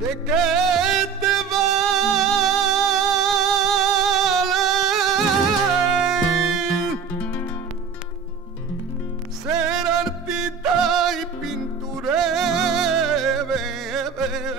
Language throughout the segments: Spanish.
Take care.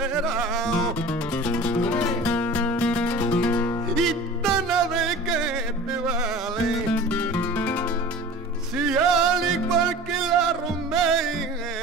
quiera. Gitana de que te vale, si al igual que la romeira,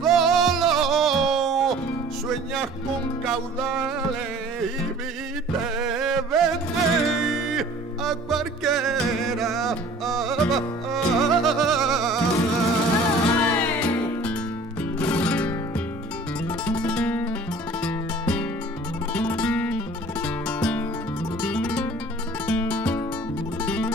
solo sueñas con caudales y vite. A cualquiera. Ah, ah, ah,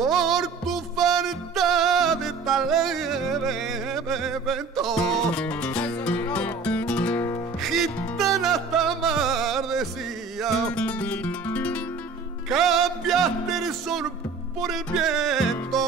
por tu falta de talento. Gitana hasta mar decía, cambiaste el sol por el viento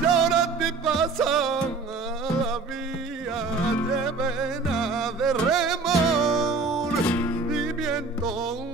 y ahora te pasan a la vía de llena de remor y viento.